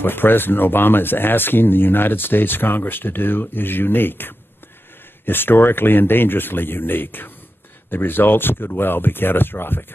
What President Obama is asking the United States Congress to do is unique, historically and dangerously unique. The results could well be catastrophic.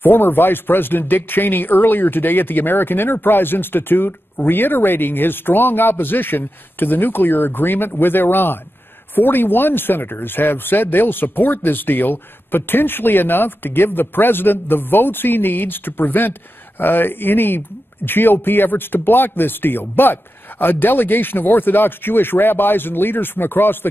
Former Vice President Dick Cheney earlier today at the American Enterprise Institute reiterating his strong opposition to the nuclear agreement with Iran. 41 senators have said they'll support this deal, potentially enough to give the president the votes he needs to prevent uh, any GOP efforts to block this deal. But a delegation of Orthodox Jewish rabbis and leaders from across the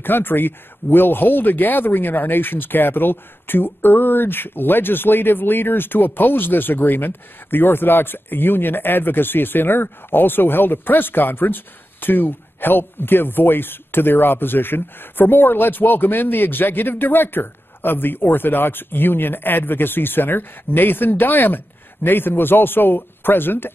country will hold a gathering in our nation's capital to urge legislative leaders to oppose this agreement. The Orthodox Union Advocacy Center also held a press conference to help give voice to their opposition. For more, let's welcome in the executive director of the Orthodox Union Advocacy Center, Nathan Diament. Nathan was also present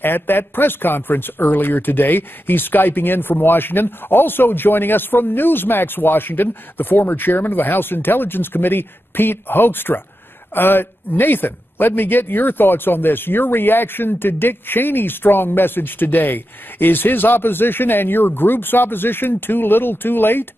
at that press conference earlier today. He's Skyping in from Washington. Also joining us from Newsmax Washington, the former chairman of the House Intelligence Committee, Pete Hoekstra. Uh, Nathan, let me get your thoughts on this. Your reaction to Dick Cheney's strong message today. Is his opposition and your group's opposition too little too late?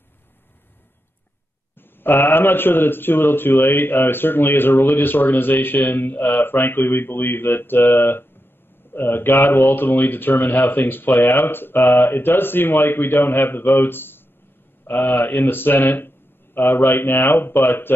Uh, I'm not sure that it's too little too late. Uh, certainly, as a religious organization, uh, frankly, we believe that uh, uh, God will ultimately determine how things play out. Uh, it does seem like we don't have the votes in the Senate right now, but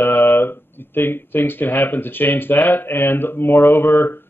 think things can happen to change that. And moreover,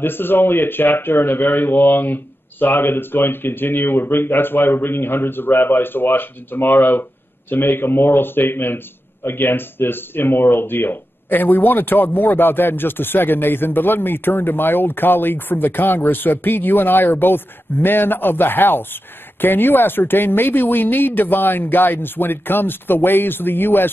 this is only a chapter in a very long saga that's going to continue. We're bring, that's why we're bringing hundreds of rabbis to Washington tomorrow to make a moral statement against this immoral deal. And we want to talk more about that in just a second, Nathan, but let me turn to my old colleague from the Congress. Uh, Pete, you and I are both men of the House. Can you ascertain maybe we need divine guidance when it comes to the ways of the U.S.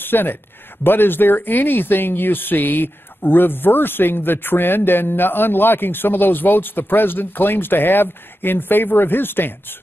Senate? But is there anything you see reversing the trend and uh, unlocking some of those votes the president claims to have in favor of his stance?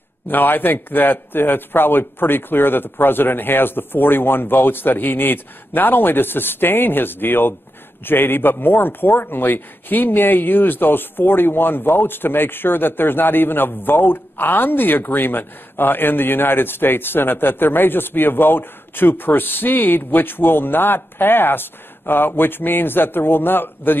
No, I think that uh, it's probably pretty clear that the president has the 41 votes that he needs, not only to sustain his deal, JD, but more importantly, he may use those 41 votes to make sure that there's not even a vote on the agreement uh, in the United States Senate, that there may just be a vote to proceed, which will not pass uh, which means that there will not, the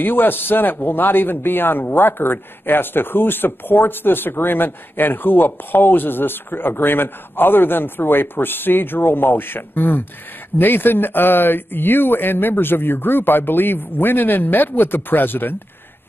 U.S. Senate will not even be on record as to who supports this agreement and who opposes this agreement, other than through a procedural motion. Mm. Nathan, uh, you and members of your group, I believe, went in and met with the president,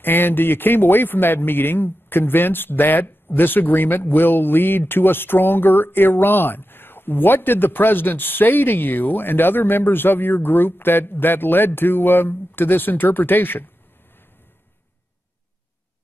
and you came away from that meeting convinced that this agreement will lead to a stronger Iran. What did the president say to you and other members of your group that, that led to, um, to this interpretation?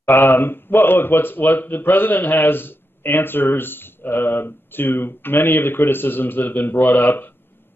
Um, well, look, what's, what the president has answers uh, to many of the criticisms that have been brought up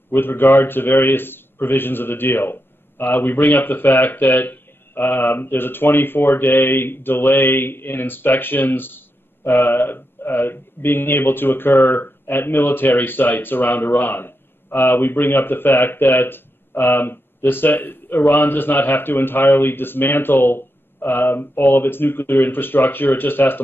with regard to various provisions of the deal. Uh, we bring up the fact that um, there's a 24 day delay in inspections uh, uh being able to occur at military sites around Iran. Uh, we bring up the fact that um, this, uh, Iran does not have to entirely dismantle um, all of its nuclear infrastructure. It just has to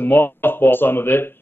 mothball some of it.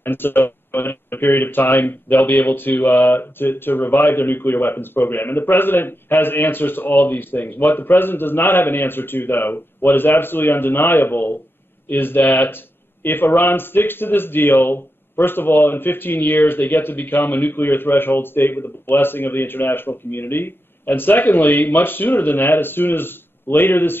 And so in a period of time, they'll be able to, uh, to, to revive their nuclear weapons program. And the president has answers to all these things. What the president does not have an answer to, though, what is absolutely undeniable, is that if Iran sticks to this deal, First of all, in 15 years, they get to become a nuclear threshold state with the blessing of the international community. And secondly, much sooner than that, as soon as later this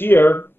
year,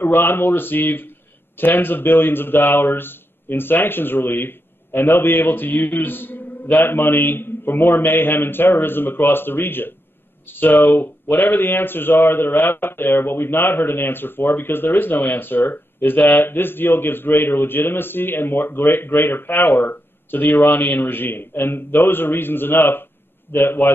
Iran will receive tens of billions of dollars in sanctions relief, and they'll be able to use that money for more mayhem and terrorism across the region. So, whatever the answers are that are out there, what we've not heard an answer for, because there is no answer, is that this deal gives greater legitimacy and more great, greater power to the Iranian regime. And those are reasons enough that why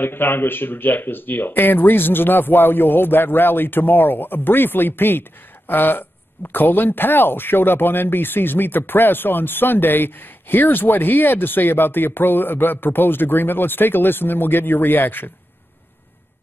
the Congress should reject this deal. And reasons enough why you'll hold that rally tomorrow. Briefly, Pete, uh, Colin Powell showed up on NBC's Meet the Press on Sunday. Here's what he had to say about the appro- uh, proposed agreement. Let's take a listen, then we'll get your reaction.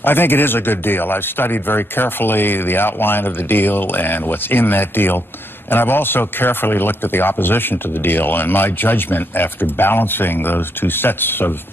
I think it is a good deal. I've studied very carefully the outline of the deal and what's in that deal. And I've also carefully looked at the opposition to the deal. And my judgment after balancing those two sets of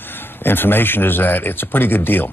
information is that it's a pretty good deal.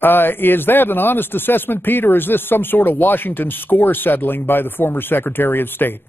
Uh, is that an honest assessment, Pete, or is this some sort of Washington score settling by the former Secretary of State?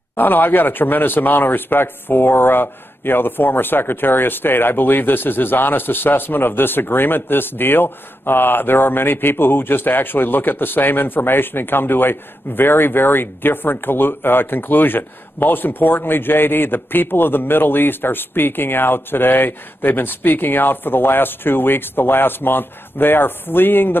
Oh, no, I've got a tremendous amount of respect for uh, you know, the former Secretary of State. I believe this is his honest assessment of this agreement, this deal. Uh, there are many people who just actually look at the same information and come to a very, very different uh, conclusion. Most importantly, JD, the people of the Middle East are speaking out today. They've been speaking out for the last two weeks, the last month. They are fleeing the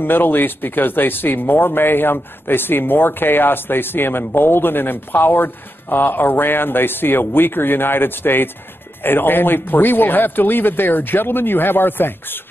Middle East because they see more mayhem, they see more chaos, they see an emboldened and empowered uh, Iran, they see a weaker United States. It only we will have to leave it there. Gentlemen, you have our thanks.